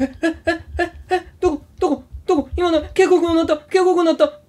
え、え、え、え、え、どこ、どこ、どこ、今の、警告になった、警告になった。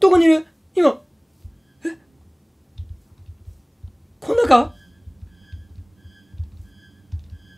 どこにいる？今。え？こんなか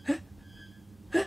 え？え？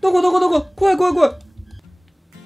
どこどこどこ？怖い怖い怖い。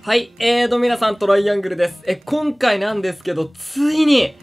はい、えーと、皆さん、トライアングルです。え、今回なんですけど、ついに、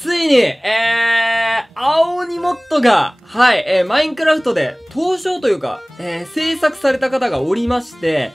ついに、えー、青鬼モッドが、はい、えー、マインクラフトで、登場というか、えー、制作された方がおりまして、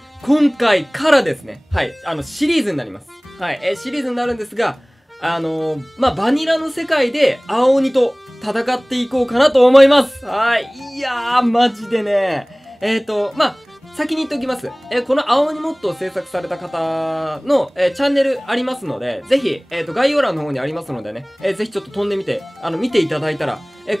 今回からですね、はい、あの、シリーズになります。はい、えー、シリーズになるんですが、あのー、まあ、バニラの世界で、青鬼と戦っていこうかなと思います。はい、いやー、マジでね、えーと、まあ、先に言っておきます。えーこの青鬼モッドを制作された方の、えーチャンネルありますので、ぜひ、えっ、と、概要欄の方にありますのでね、えーぜひちょっと飛んでみて、あの、見ていただいたら、えー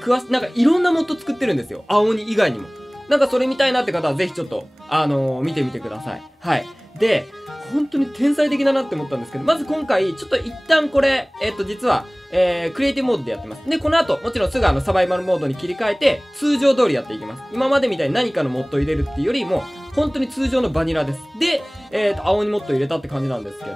詳し、なんかいろんなモッド作ってるんですよ。青鬼以外にも。なんかそれ見たいなって方は、ぜひちょっと、あの見てみてください。はい。で、本当に天才的だなって思ったんですけど、まず今回、ちょっと一旦これ、えっ、と、実は、えー、クリエイティブモードでやってます。で、この後、もちろんすぐあの、サバイバルモードに切り替えて、通常通りやっていきます。今までみたいに何かのモッドを入れるっていうよりも、本当に通常のバニラです。で、えっ、と、青にモッドを入れたって感じなんですけ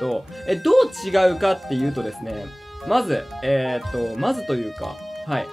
ど、えどう違うかっていうとですね、まず、えっ、と、まずというか、はい。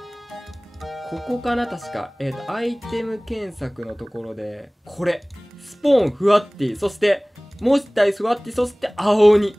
ここかな確か。えっ、と、アイテム検索のところで、これ。スポーン、フワッティ、そして、もう一体フワッティ、そして青鬼。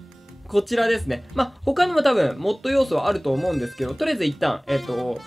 こちらですね。まあ、他にも多分、モッド要素はあると思うんですけど、とりあえず一旦、えっ、と、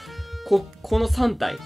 こ、この3体。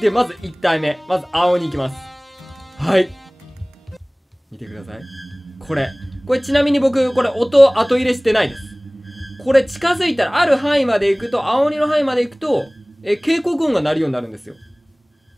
で、まず1体目。まず青に行きます。はい。見てください。これ。これちなみに僕、これ音後入れしてないです。これ近づいたら、ある範囲まで行くと、青鬼の範囲まで行くと、え、警告音が鳴るようになるんですよ。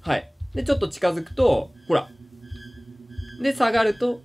はい。で、ちょっと近づくと、ほら。で、下がると、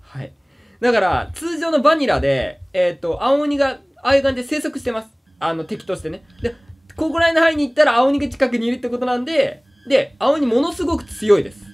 はい。だから、通常のバニラで、えっ、と、青鬼が、ああいう感じで生息してます。あの、敵としてね。で、ここら辺の範囲に行ったら青鬼が近くにいるってことなんで、で、青鬼ものすごく強いです。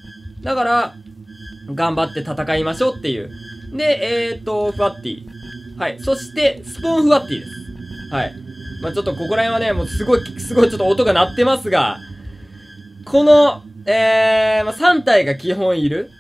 だから、頑張って戦いましょうっていう。で、えっ、と、フワッティ。はい。そして、スポーンフワッティです。はい。まあちょっとここら辺はね、もうすごい、すごいちょっと音が鳴ってますが、この、えー、まあ3体が基本いる。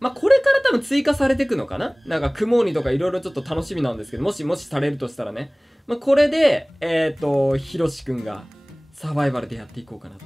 まあこれから多分追加されていくのかな？なんか、雲鬼とかいろいろちょっと楽しみなんですけど、もしもしされるとしたらね。まあこれで、えっ、ー、と、ヒロシくんがサバイバルでやっていこうかな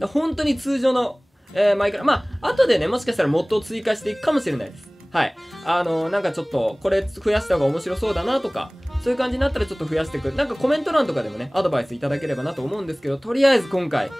と。本当に通常の、えー、マイクラ、まあ後でね、もしかしたらモッドを追加していくかもしれないです。はい。あのー、なんかちょっと、これ増やした方が面白そうだなとか、そういう感じになったらちょっと増やしていく。なんかコメント欄とかでもね、アドバイスいただければなと思うんですけど、とりあえず今回、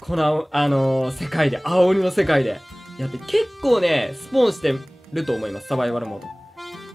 この、あのー世界で、青鬼の世界で、やって、結構ね、スポーンしてると思います、サバイバルモー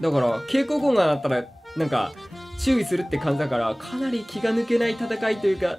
ド。だから、警告音が鳴ったら、なんか、注意するって感じだから、かなり気が抜けない戦いというか、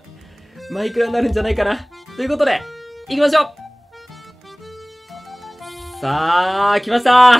マイクラになるんじゃないかな。ということで、行きましょうさあ、来ました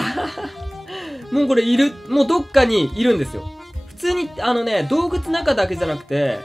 もうこれいる、もうどっかにいるんですよ。普通に、あのね、洞窟の中だけじゃなくて、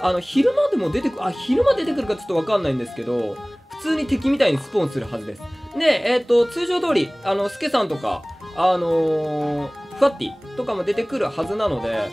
あの、昼間でも出てく、あ、昼間出てくるかちょっとわかんないんですけど、普通に敵みたいにスポーンするはずです。で、えっ、と、通常通り、あの、スケさんとか、あのー、フワッティとかも出てくるはずなので、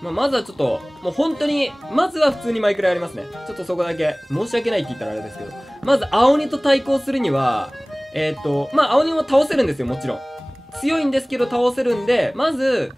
まあ、まずはちょっと、もう本当に、まずは普通にマイクラやりますね。ちょっとそこだけ、申し訳ないって言ったらあれですけど、まず青鬼と対抗するには、えっ、と、まあ、青鬼も倒せるんですよ、もちろん。強いんですけど倒せるんで、まず、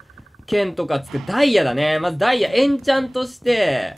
剣とかつくダイヤだね。まずダイヤ、エンチャントして、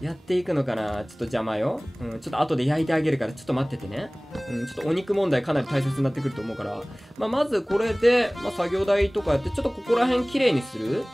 やっていくのかなちょっと邪魔よ。うん、ちょっと後で焼いてあげるから、ちょっと待っててね。うん、ちょっとお肉問題かなり大切になってくると思うから。まあ、まずこれで、まあ、作業台とかやって、ちょっとここら辺綺麗にする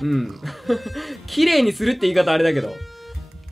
うん。綺麗にするって言い方あれだけど。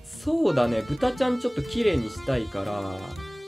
そうだね、豚ちゃんちょっと綺麗にしたいから、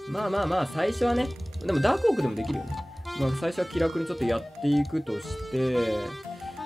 まあまあまあ、最初はね、でもダークオークでもできるよね。まあ最初は気楽にちょっとやっていくとして、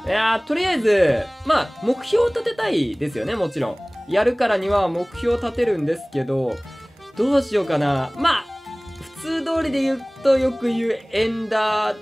いやー、とりあえず、まあ、目標を立てたいですよね、もちろん。やるからには目標を立てるんですけど、どうしようかな。まあ、普通通りで言うとよく言うエンダー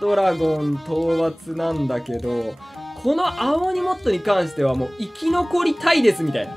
ドラゴン討伐なんだけど、この青鬼モッドに関してはもう生き残りたいですみたいな。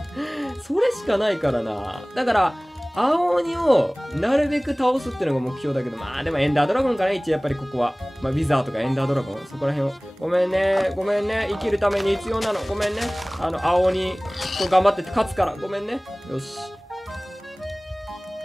それしかないからな。だから、青鬼をなるべく倒すっていうのが目標だけど、まあでもエンダードラゴンかな、一応やっぱりここは。まあウィザーとかエンダードラゴン、そこら辺を。ごめんね、ごめんね、生きるために必要なの。ごめんね。あの、青鬼と頑張って勝つから、ごめんね。よし。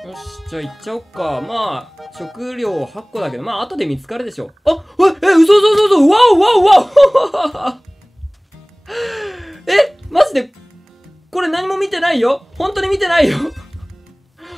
よし、じゃあ行っちゃおっか。まあ、食料8個だけど、まあ後で見つかるでしょ。あえ、え、嘘嘘嘘嘘わおわおわお え、マジで、これ何も見てないよ本当に見てないよ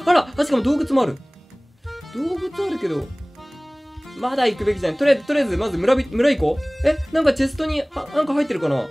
あら、あ、しかも洞窟もある。洞窟あるけど、まだ行くべきじゃない。とりあえず、とりあえず、まず村び、村行こう。え、なんかチェストに、あ、なんか入ってるかな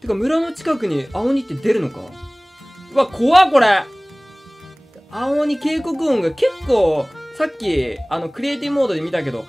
てか、村の近くに青鬼って出るのかうわ、怖っこれ青鬼警告音が結構、さっき、あの、クリエイティブモードで見たけど、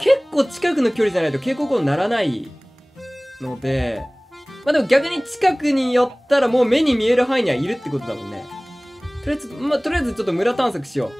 結構近くの距離じゃないと警告音ならないので、まあでも逆に近くに寄ったらもう目に見える範囲にはいるってことだもんね。とりあえず、まあ、とりあえずちょっと村探索しよ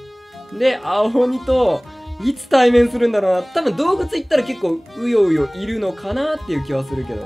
う。で、青鬼と、いつ対面するんだろうな。多分洞窟行ったら結構うようよいるのかなっていう気はするけど。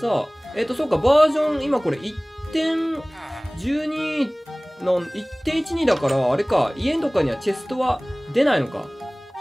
さあ、えっ、ー、と、そうか、バージョン、今これ1.12の、1.12だから、あれか、家とかにはチェストは出ないのか。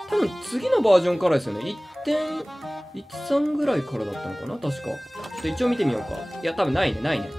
多分次のバージョンからですよね。1.13ぐらいからだったのかな確か。ちょっと一応見てみようか。いや、多分ないね、ないね。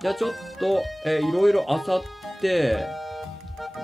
じゃあちょっと、えー、いろいろ漁って、て。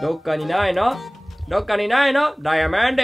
どっかにないの？どっかにないの？ダイヤモンド。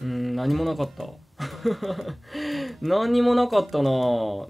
うん、何もなかった。何もなかったな。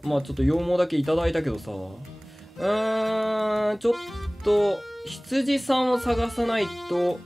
まあちょっと羊毛だけいただいたけどさ。うーん、ちょっと、羊さんを探さないと、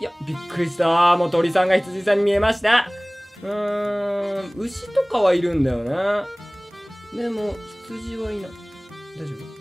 いや、びっくりした。もう鳥さんが羊さんに見えました。うーん、牛とかはいるんだよね。でも、羊はいない。大丈夫？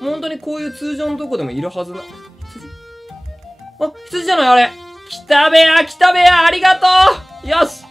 本当にこういう通常のとこでもいるはずな。羊あ、羊じゃないあれ北部屋北部屋ありがとうよし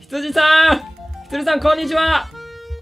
羊さん羊さんこんにちは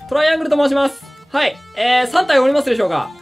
トライアングルと申しますはい、えー、3体おりますでしょうか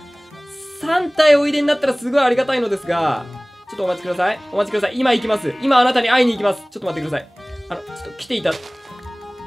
3体おいでになったらすごいありがたいのですが、ちょっとお待ちください。お待ちください。今行きます。今あなたに会いに行きます。ちょっと待ってください。あの、ちょっと来ていた。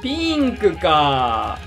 ピンクか。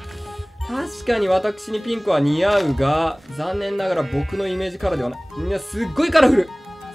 確かに私にピンクは似合うが、残念ながら僕のイメージカラーではない。いや、すっごいカラフル。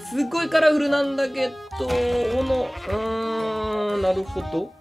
すっごいカラフルなんだけど、この、うーん、なるほど。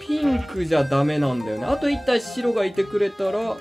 ピンクじゃダメなんだよね。あと1体白がいてくれたら、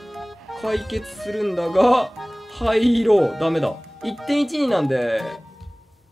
解決するんだが、灰色、ダメだ。1.12なんで、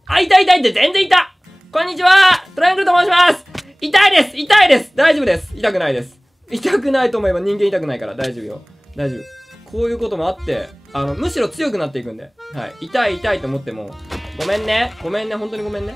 あ、痛い痛いって全然いたこんにちはトライアングルと申します痛いです痛いです大丈夫です痛くないです。痛くないと思えば人間痛くないから大丈夫よ。大丈夫。こういうこともあって、あの、むしろ強くなっていくんで。はい。痛い痛いと思っても、ごめんね。ごめんね。本当にごめんね。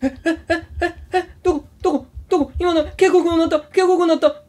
え、え、え、え、え、どこ、どこ、どこ今の、警告になった警告になった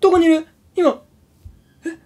どこにいる？今、え？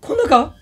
こん中？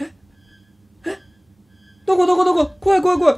え？え？どこどこどこ？怖い怖い怖い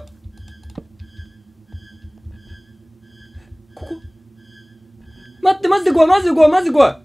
怖いマジで怖いマジで怖い。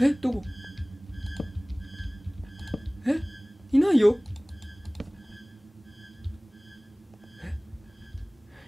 え？え？どこ？え？いないよ。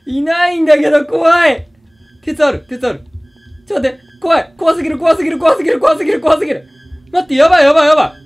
いないんだけど怖い。鉄ある鉄ある。ちょっと待って怖い怖すぎる怖すぎる怖すぎる怖すぎる怖すぎる。待ってやばいやばいやばい。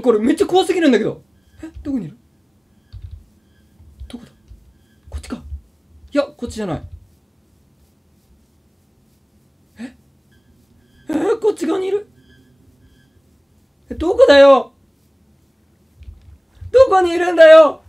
これめっちゃ怖すぎるんだけど。えどこにいる？どこだ？こっちか。いやこっちじゃない。え？え？ー、こっち側にいる？えどこだよ？どこにいるんだよ？